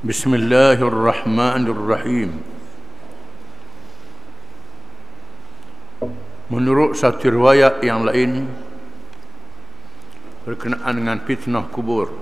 بسم الله الرحمن الرحيم. Menurut satu riwayat yang lain berkenaan dengan fitnah kubur.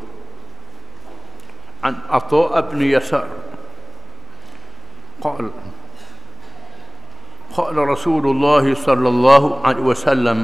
An Atha bin Yasar قال قال رسول الله صلى الله عليه وسلم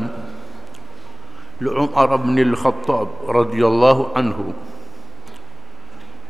لعمر بن الخطاب رضي الله عنه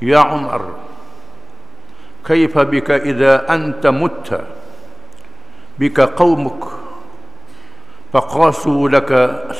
يا عمر كيف بك إذا أنت مت؟ بك قومك. فقاسوا لك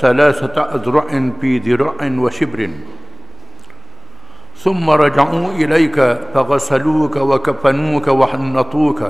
ثلاثة أذرع في ذراع وشبر. ثم رجعوا إليك فغسلوك وكفنوك وحنطوك.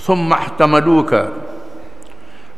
ثم احتملوك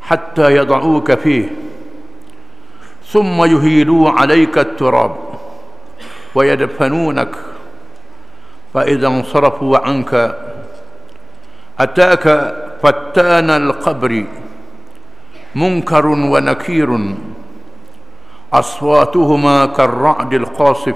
حتى يضعوك فيه. ثم يهيلوا عليك التراب ويدفنونك. فإذا انصرفوا عنك أتاك فتان القبر منكر ونكير أصواتهما كالرعد القاصف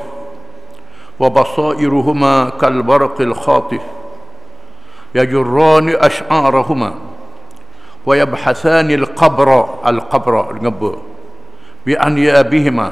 وبصائرهما كالبرق الخاطف يجران أشعارهما ويبحثان القبر القبر بأنيابهما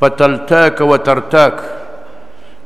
فتلتاك وترتاك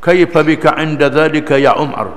كيف بك عند ذلك يا عمر؟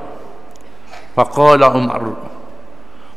فقال عمر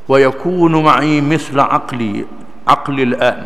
ويكون معي مثل عقلي عقلي الآن.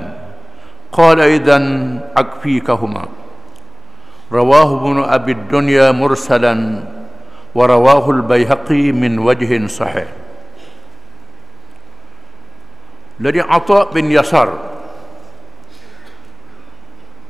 قال إذا أكفيكهما. رواه ابن أبي الدنيا مرسلا ورواه البيهقي من وجه صحيح. dari Atha bin Yasar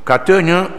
katanya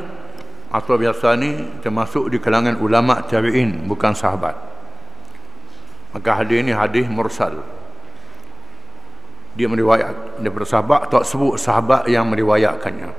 Atha biasa ni termasuk di kalangan ulama tabi'in bukan sahabat. Maka hadis ini hadis mursal. Dia meriwayat daripada sahabat tak sebut sahabat yang meriwayatkannya.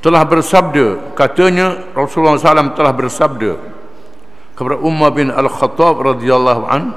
Telah bersabda katanya Rasulullah SAW telah bersabda kepada Umar bin Al-Khattab radhiyallahu an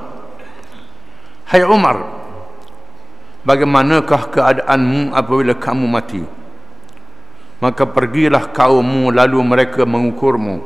Hai Umar bagaimanakah keadaanmu apabila kamu mati maka pergilah kaummu lalu mereka mengukurmu.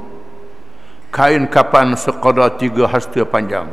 Kain kapan sekadar tiga hasta panjang.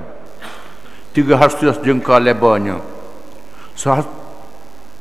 Tiga hasta sejengkal lebarnya.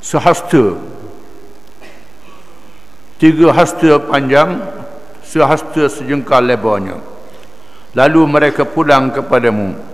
Sehasta. Tiga hasta panjang sehasta sejengkal lebarnya. Lalu mereka pulang kepadamu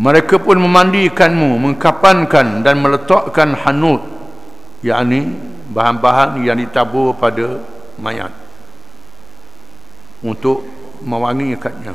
mereka pun memandikanmu mengkapankan dan meletakkan hanut yakni bahan-bahan yang ditabur pada mayat untuk mewangikannya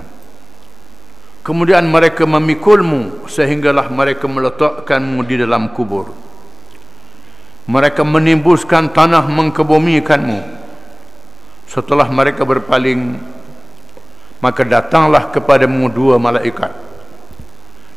kemudian mereka memikulmu sehinggalah mereka meletakkanmu di dalam kubur. Mereka menimbuskan tanah mengkebumikanmu. Setelah mereka berpaling maka datanglah kepadamu dua malaikat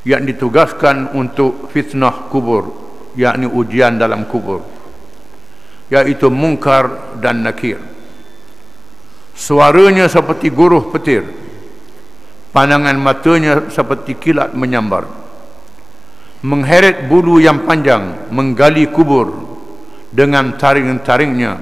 yang ditugaskan untuk fitnah kubur yakni ujian dalam kubur yaitu mungkar dan nakir. Suaranya seperti guruh petir pandangan matanya seperti kilat menyambar. Mengheret bulu yang panjang menggali kubur dengan taring-taringnya.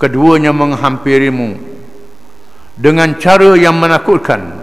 Keduanya menghampirimu dengan cara yang menakutkan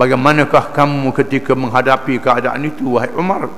Bagaimanakah kamu ketika menghadapi keadaan itu wahai Umar?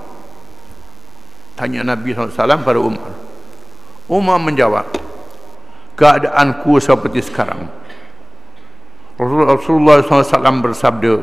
Tanya Nabi SAW pada Umar. Umar menjawab, keadaanku seperti sekarang. Rasulullah SAW bersabda,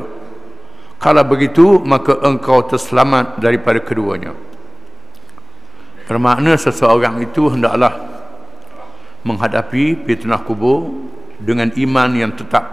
kalau begitu maka engkau terselamat daripada keduanya. Bermakna seseorang itu hendaklah menghadapi fitnah kubur dengan iman yang tetap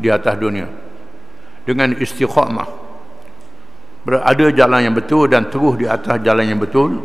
di atas dunia dengan istiqamah. Berada jalan yang betul dan terus di atas jalan yang betul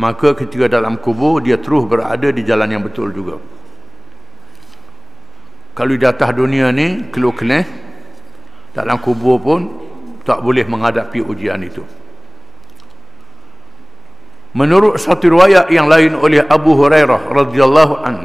maka ketika dalam kubur dia terus berada di jalan yang betul juga. Kalau di atas dunia ni keluh keleh dalam kubur pun tak boleh menghadapi ujian itu. Menurut satu riwayat yang lain oleh Abu Hurairah radhiyallahu an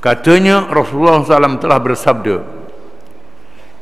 katanya Rasulullah SAW telah bersabda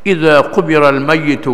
إذا قبر الميت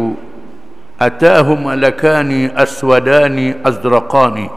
أتاهم ملكان أسودان أزرقان.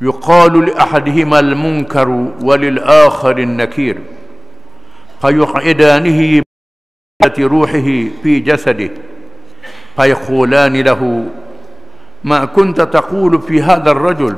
يقال لأحدهما المنكر وللآخر النكير. فيقعدانه روحه في جسده. فيقولان له ما كنت تقول في هذا الرجل؟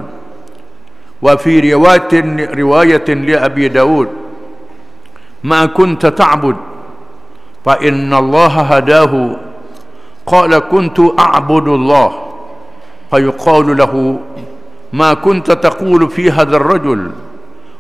وفي رواية, رواية لأبي داود ما كنت تعبد؟ فإن الله هداه. قال كنت أعبد الله. فيقال له ما كنت تقول في هذا الرجل.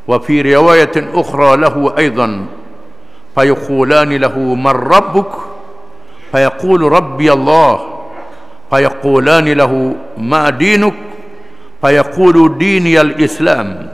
وفي رواية أخرى له أيضا. فيقولان له من ربك؟ فيقول ربي الله. فيقولان له ما دينك؟ فيقول ديني الإسلام.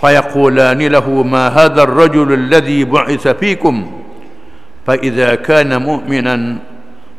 فيقولان له ما هذا الرجل الذي بعث فيكم؟ فإذا كان مؤمنا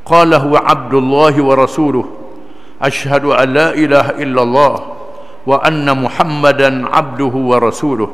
قال هو عبد الله ورسوله أشهد أن لا إله إلا الله وأن محمدا عبده ورسوله.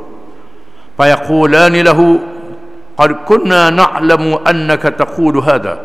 فيقولان له قد كنا نعلم أنك تقول هذا.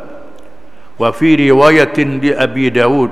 وفي رواية لأبي داود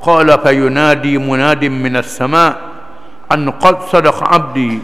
قال فينادي مناد من السماء أن قد صدق عبدي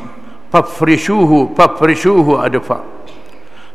فافرشوه فافرشوه أدفع.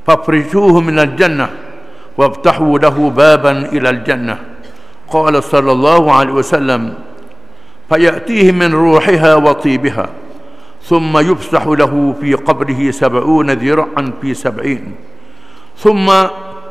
فافرشوه من الجنة وافتحوا له بابا إلى الجنة. قال صلى الله عليه وسلم فيأتيه من روحها وطيبها ثم يفسح له في قبره سبعون ذراعا في سبعين ثم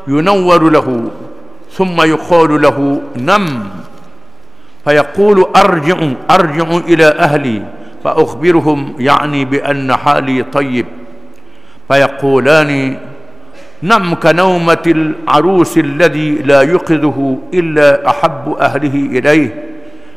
ينور له ثم يقال له نم فيقول أرجع أرجع إلى أهلي فأخبرهم يعني بأن حالي طيب فيقولان نم كنومة العروس الذي لا يقظه إلا أحب أهله إليه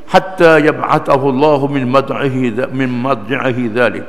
حتى يبعثه الله من مضعه من مضجعه ذلك.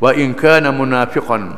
وإن كان منافقا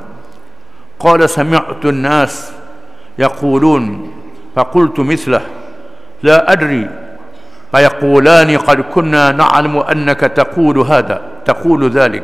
قال سمعت الناس يقولون فقلت مثله لا أدري فيقولان قد كنا نعلم أنك تقول هذا تقول ذلك.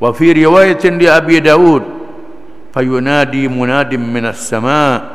وفي رواية لأبي داود فينادي مناد من السماء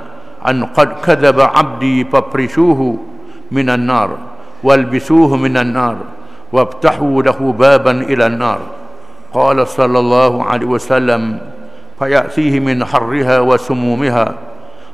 أن قد كذب عبدي فافرشوه من النار والبسوه من النار وافتحوا له بابا إلى النار. قال صلى الله عليه وسلم فيأتيه من حرها وسمومها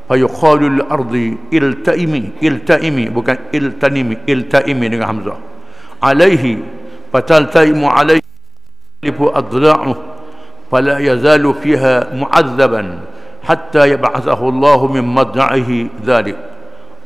فيقال للأرض التئمي التئمي bukan iltanimi iltaimi dengan عليه فتلتئم عليه أضلاعه. فلا يزال فيها معذبا حتى يبعثه الله من مضجعه ذلك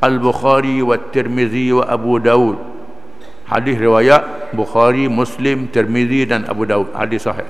Al-Bukhari wa Tirmizi wa Abu Daud Hadis riwayat Bukhari, Muslim, Tirmizi dan Abu Daud Hadis sahih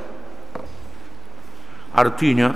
Artinya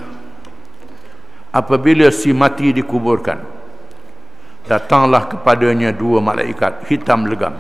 Apabila si mati dikuburkan Datanglah kepadanya dua malaikat Hitam legam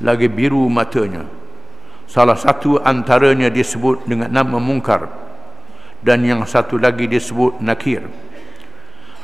Lagi biru matanya Salah satu antaranya disebut dengan nama mungkar Dan yang satu lagi disebut nakir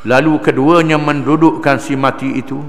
Lalu keduanya mendudukkan si mati itu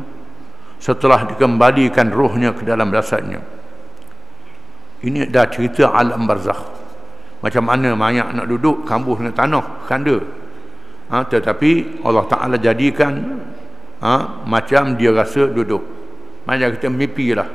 setelah dikembalikan rohnya ke dalam jasadnya. Ini dah cerita alam barzakh. Macam mana mayat nak duduk kambuh dengan tanah, kanda. Ha, tetapi Allah Taala jadikan ha, macam dia rasa duduk. Macam kita mimpi lah.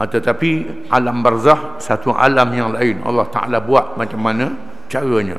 Ha, tetapi alam barzakh satu alam yang lain. Allah Taala buat macam mana caranya.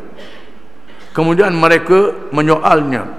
Kemudian mereka menyoalnya.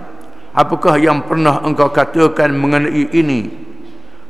Apakah yang pernah engkau katakan mengenai ini?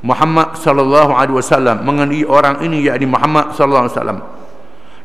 Muhammad sallallahu alaihi wasallam. Mengenai orang ini yakni Muhammad sallallahu alaihi wasallam.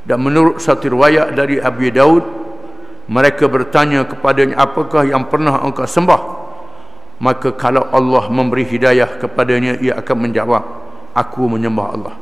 Dan menurut satu riwayat dari Abu Daud mereka bertanya kepadanya apakah yang pernah engkau sembah? Maka kalau Allah memberi hidayah kepadanya ia akan menjawab aku menyembah Allah.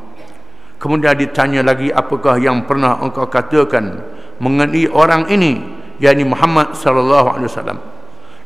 Kemudian ditanya lagi apakah yang pernah engkau katakan mengenai orang ini yakni Muhammad sallallahu alaihi wasallam?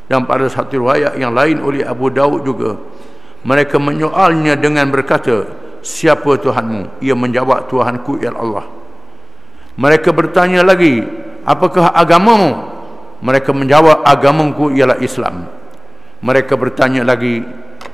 Dan pada satu riwayat yang lain oleh Abu Daud juga mereka menyoalnya dengan berkata siapa Tuhanmu? Ia menjawab Tuhanku ialah Allah. Mereka bertanya lagi apakah agamamu? Mereka menjawab agamaku ialah Islam. Mereka bertanya lagi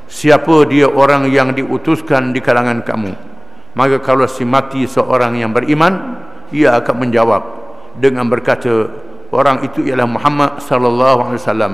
siapa dia orang yang diutuskan di kalangan kamu? Maka kalau si mati seorang yang beriman ia akan menjawab dengan berkata orang itu ialah Muhammad sallallahu alaihi wasallam.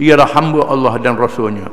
Ialah hamba Allah dan Rasulnya.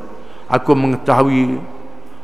Aku mengetahui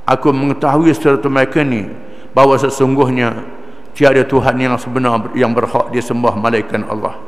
aku mengetahui secara mereka ni bahawa sesungguhnya tiada Tuhan yang sebenar yang berhak disembah malaikat Allah.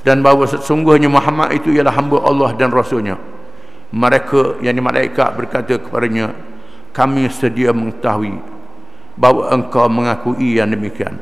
Dan bahawa sesungguhnya Muhammad itu ialah hamba Allah dan Rasulnya mereka yang di malaikat berkata kepadanya kami sedia mengetahui bahawa engkau mengakui yang demikian.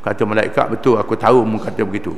Kata malaikat betul aku tahu kata begitu.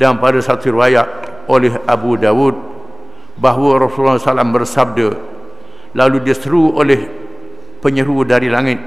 Dan pada satu riwayat oleh Abu Dawud bahawa Rasulullah SAW bersabda lalu diseru oleh penyeru dari langit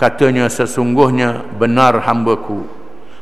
katanya sesungguhnya benar hambaku.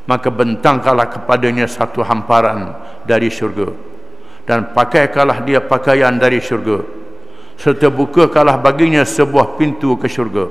Maka bentangkanlah kepadanya satu hamparan dari syurga dan pakaikanlah dia pakaian dari syurga. Serta bukakanlah baginya sebuah pintu ke syurga.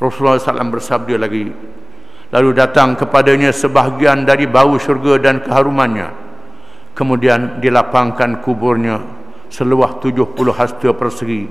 Rasulullah SAW bersabda lagi lalu datang kepadanya sebahagian dari bau syurga dan keharumannya. Kemudian dilapangkan kuburnya seluas 70 hasta persegi.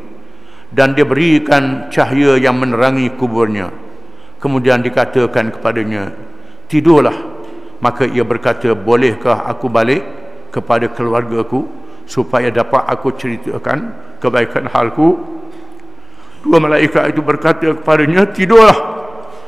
Dan dia berikan cahaya yang menerangi kuburnya. Kemudian dikatakan kepadanya tidurlah. Maka ia berkata bolehkah aku balik kepada keluarga aku supaya dapat aku ceritakan kebaikan halku. Dua malaikat itu berkata kepadanya tidurlah.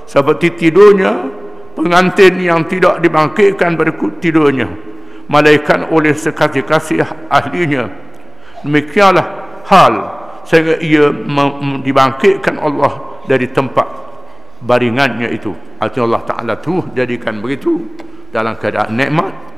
Seperti tidurnya pengantin yang tidak dibangkitkan pada tidurnya. Malaikat oleh sekasih-kasih ahlinya. Demikianlah hal sehingga ia dibangkitkan Allah dari tempat baringannya itu. Artinya Allah Ta'ala tu jadikan begitu dalam keadaan nikmat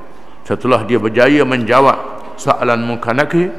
setelah dia berjaya menjawab soalan mukanaki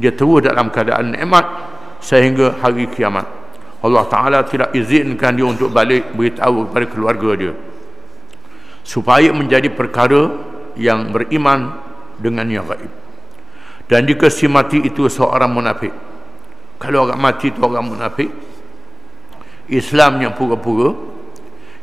dia terus dalam keadaan nikmat sehingga hari kiamat. Allah Ta'ala tidak izinkan dia untuk balik beritahu kepada keluarga dia. Supaya menjadi perkara yang beriman dengan yang gaib. Dan jika si mati itu seorang munafik kalau orang mati tu orang munafik Islamnya pura-pura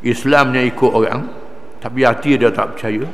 Islamnya ikut orang tapi hati dia tak percaya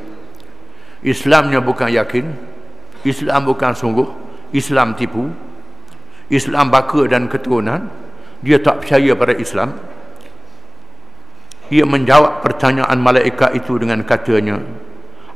Islamnya bukan yakin Islam bukan sungguh Islam tipu Islam baka dan keturunan dia tak percaya pada Islam. Ia menjawab pertanyaan malaikat itu dengan katanya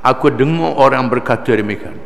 aku dengar orang berkata demikian.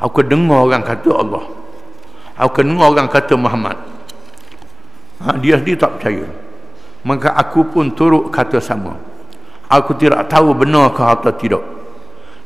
Aku dengar orang kata Allah. Aku dengar orang kata Muhammad. Ha, dia sendiri tak percaya. Maka aku pun turut kata sama. Aku tidak tahu benar ke atau tidak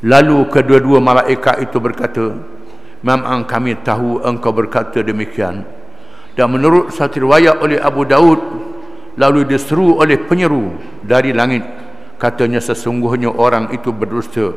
lalu kedua-dua malaikat itu berkata memang kami tahu engkau berkata demikian. Dan menurut satu riwayat oleh Abu Daud lalu diseru oleh penyeru dari langit. Katanya sesungguhnya orang itu berdusta.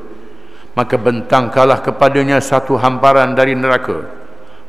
Maka bentangkanlah kepadanya satu hamparan dari neraka.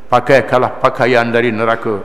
Pakaikanlah pakaian dari neraka.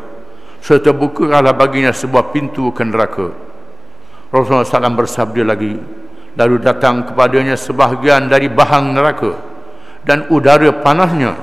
Serta bukakanlah baginya sebuah pintu ke neraka. Rasulullah SAW bersabda lagi lalu datang kepadanya sebahagian dari bahang neraka dan udara panasnya.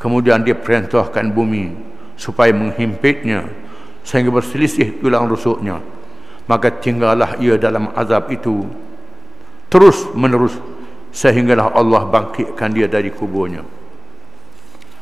Kemudian dia perintahkan bumi supaya menghimpitnya sehingga berselisih tulang rusuknya. Maka tinggallah ia dalam azab itu terus menerus sehinggalah Allah bangkitkan dia dari kuburnya.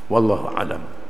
Wallahu alam.